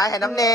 ทายให้น้ำแหน่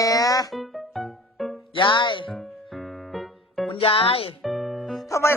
ยาย คุณยายทำไม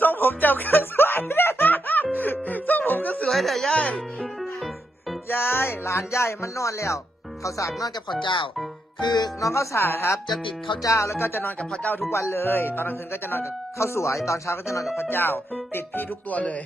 ทรงผมเจ้าก็สวยทรงผมก็สวยแต่ยาย ยาย หลานยายมันนอนแล้ว เขาสากนอนกับข้าเจ้า คือน้องข้าวสากครับ จะติดข้าวเจ้าแล้วก็จะนอนกับข้าวเจ้าทุกวันเลย ตอนกลางคืนก็จะนอนกับข้าวสวย ตอนเช้าก็จะนอนกับข้าวเจ้า ติดพี่ทุกตัวเลย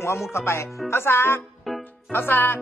หัวมุดเข้าไปข้าวสากข้าวสาก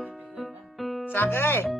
สากเอ้ยถ้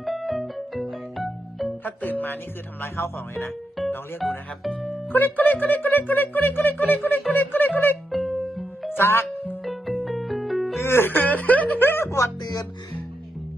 าตื่นมานี่คือทำลายข้าวของเลยนะ ลองเรียกดูนะครับกุลิกกุลิกกุลิกกุลิกกุลิกกุลิกกุลิกกุลิกกุลิกกุลิกกุลิกกุลิกกุลิกสากตื่นวัดตื่น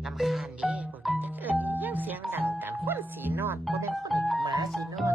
ลำคาญดิคนแต่เกิดยังเสียงดังกันคนสีนอนคนได้คนหมาสีนอน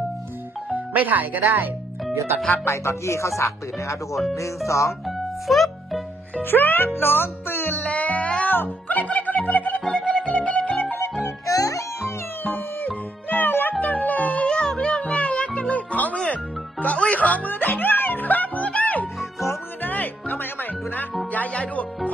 ไม่ถ่ายก็ได้ เดี๋ยวตัดภาพไปตอนที่เข้าสากตื่นนะครับทุกคนหนึ่งสองฟึบฟึบน้องตื่นแล้วกุลิกกุลิก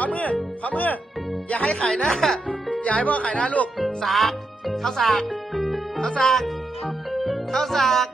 ายดูขอมือขอมือ อย่าให้ไข่นะ อย่าให้พ่อไข่นะลูก สาก เข้าสาก เข้าสาก เข้าสาก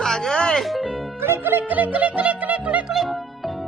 สากเอ้ยกลิกกลิกกลิกกลิกกลิกกลิกกลิกกลิก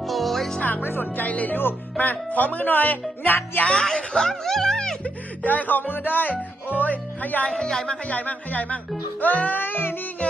โอ้ยฉากไม่สนใจเลยลูก มา ขอมือหน่อย งัดยายขอมือเลย ยายขอมือได้ โอ้ยให้ยายให้ยายมั่งให้ยายมั่งให้ยายมั่งเอ้ย นี่ไง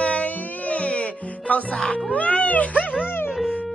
เขาสากเว้ย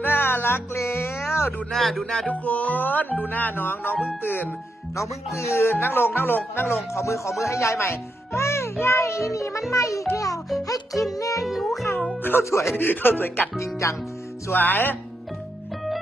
น่ารักแล้ว ดูหน้าดูหน้าทุกคน ดูหน้าน้องน้องเพิ่งตื่น น้องเพิ่งตื่นนั่งลงนั่งลงนั่งลงขอมือขอมือให้ยายใหม่เฮ้ยยายอีนี่มันมาอีกแล้วให้กินแน่หิวเขาเขาสวยเขาสวยกัดจริงจังสวย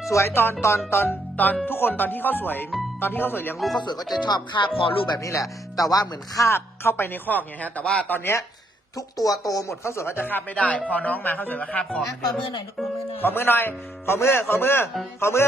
สวยตอนตอนตอนตอนทุกคนตอนที่เขาสวย ตอนที่เขาสวยเลี้ยงลูกเขาสวยก็จะชอบคาบคอลูกแบบนี้แหละ แต่ว่าเหมือนคาบเข้าไปในคอกไงฮะ แต่ว่าตอนเนี้ย ทุกตัวโตหมดเขาสวยก็จะคาบไม่ได้ พอน้องมาเขาสวยก็คาบคอเหมือนขอเดิมือมหน่อยลูกขอมือหน่อยขอมือหน่อย ขอมือ ขอมือ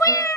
ขอมือ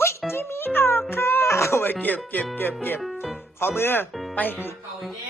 อุ้ยจิมีออกค่ะเอาไปเก็บเก็บเก็บเก็บขอมือ ไป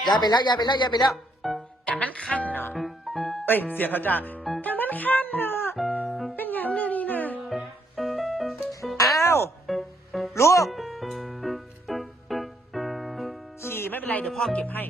ยายไปแล้วยายไปแล้วยายไปแล้วแต่มันคันเนาะเอ้ยเสียงเขาจะแต่มันคันเนาะเป็นอย่างเรื่องนี้นะอ้าวลูกฉี่ไม่เป็นไรเดี๋ยวพ่อเก็บให้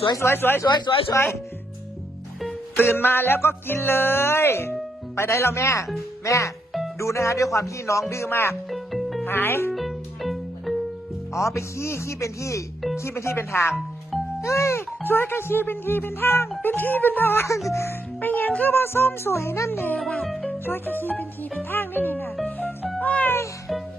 สวยสวยสวยสวยสวยสวยตื่นมาแล้วก็กินเลย ไปได้แล้วแม่ แม่ ดูนะฮะด้วยความที่น้องดื้อมาก หาย อ๋อไปขี้ขี้เป็นที่ขี้เป็นที่เป็นทาง เฮ้ยสวยกระชีเป็นทีเป็นทาง เป็นที่เป็นทางเป็นยังคือว่าส้มสวยนั่นแน่ว่ะสวยกระชีเป็นทีเป็นทางได้นี่นะโอ้ย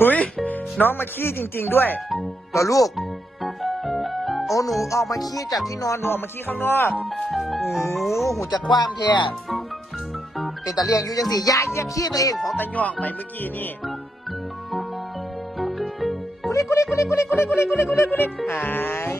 หุยน้องมาขี้จริง ๆด้วยเหรอลูก หนูออกมาขี้จากที่นอนหนูออกมาขี้ข้างนอกโอ้โหหูจะกว้างแท้เป็นตาเลียงอยู่จังสิยายเหยียบขี้ตัวเองของตาย่องไปเมื่อกี้นี่กุลิกุลิกุลิกุลิกุลิกุลิกุลิกุลิกุลิหาย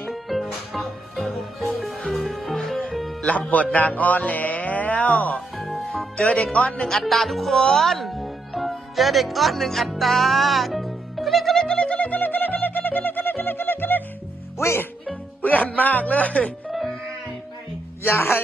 รับบทนางอ้อนแล้ว เจอเด็กอ้อนหนึ่งอัตราทุกคน เจอเด็กอ้อนหนึ่งอัตรากุลิกุลิกุลิกุลิกุลิกุลิกุลิกุลิกุลิกุลิกุลิกุลิกุลิกอุ้ยเปื่อน มากเลย ยาย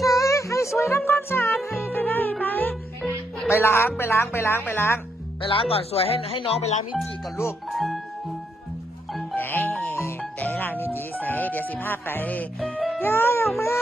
ใช่ให้สวยทั้งความสะอาดให้ก็ได้ไปไปล้างไปล้างไปล้างไปล้าง ไปล้างก่อนสวยให้ให้น้องไปล้างมิจิก่อนลูกเอ้ยได้ล่ะมีจีใส่เดี๋ยวสิพาไปยายออกมา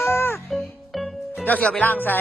เจ้าเสียวไปล้างใส่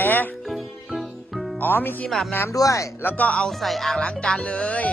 อ๋อมีครีมอาบน้ำด้วย แล้วก็เอาใส่อ่างล้างจานเลย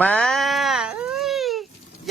มาเอ้ย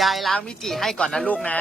ยายล้างมิจิให้ก่อนนะลูกนะ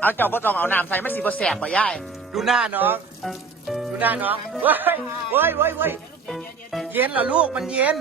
เอาเจ้าพ่อจองเอาน้ำใส่มันสีบ่แสบป่ะยาย ดูหน้าน้อง ดูหน้าน้องเว้ยเว้ยเว้ยเว้ยเย็นเหรอลูก มันเย็น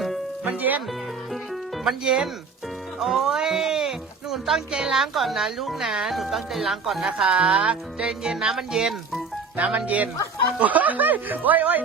มันเย็น มันเย็น โอ้ย หนูตั้งใจล้างก่อนนะลูกนะ หนูตั้งใจล้างก่อนนะคะใจเย็นน้ำมันเย็น น้ำมันเย็นโอ้ยโอ้ย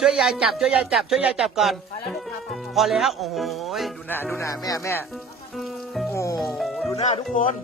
ช่วยยายจับ ช่วยยายจับ ช่วยยายจับก่อน พอแล้ว โอ้โหยดูหน้าดูหน้าแม่แม่ โอ้ดูหน้าทุกคน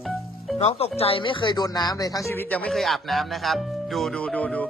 น้องตกใจไม่เคยโดนน้ำเลยทั้งชีวิตยังไม่เคยอาบน้ำนะครับ ดูดูดูดู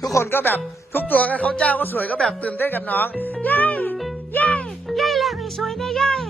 ทุกคนก็แบบทุกตัวก็เขาเจ้าก็สวยก็แบบตื่นเต้นกับน้อง ยายยายยายแรกนี่สวยนะยาย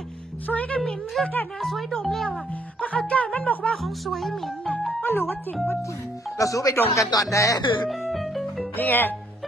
สวยกับหมิ่นคือกันนะสวยดมแล้วอะเพราะเขาเจ้ามันบอกว่าของสวยหมิ่นน่ะว่ารู้ว่าจริงว่าจริงเราสู้ไปดมกันก่อนได้นี่ไง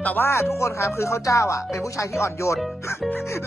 แต่ว่าทุกคนครับคือเขาเจ้าอะ เป็นผู้ชายที่อ่อนโยน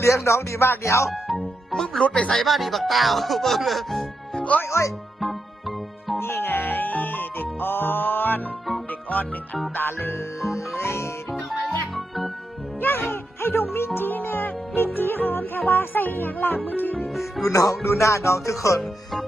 เลี้ยงน้องดีมากเดี๋ยวมึงหลุดไปใส่บ้านดีบักเต้าเบิ่งเลยโอ้ยโอ้ยนี่ไง เด็กอ้อน เด็กอ้อนหนึ่งอัตราเลยอย่าให้ให้ดมมิจีนะมิจีหอมแค่ว่าใส่อย่างหลังเมื่อกี้นี่ดูน้องดูหน้าน้องทุกคน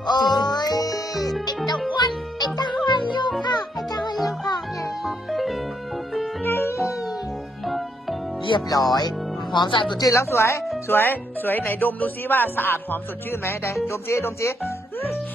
โอ้ยไอ้เจ้าอ้วน เรียบร้อย หอมสะอาดสดชื่นแล้วสวย สวย สวยไหนดมดูซิว่าสะอาดหอมสดชื่นไหมได้ดมจีดมจี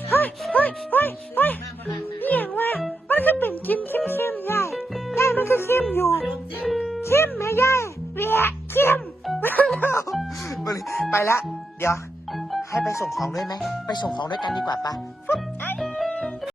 เฮ้ยเฮ้ยเฮ้ยเฮ้ยเหี่ยงว่ามันคือเป็นกินเข้มๆยายยายมันคือเข้มอยู่เข้มไหมยายแหวะเข้มไปแล้วเดี๋ยวให้ไปส่งของด้วยไหมไปส่งของด้วยกันดีกว่าปะไอ้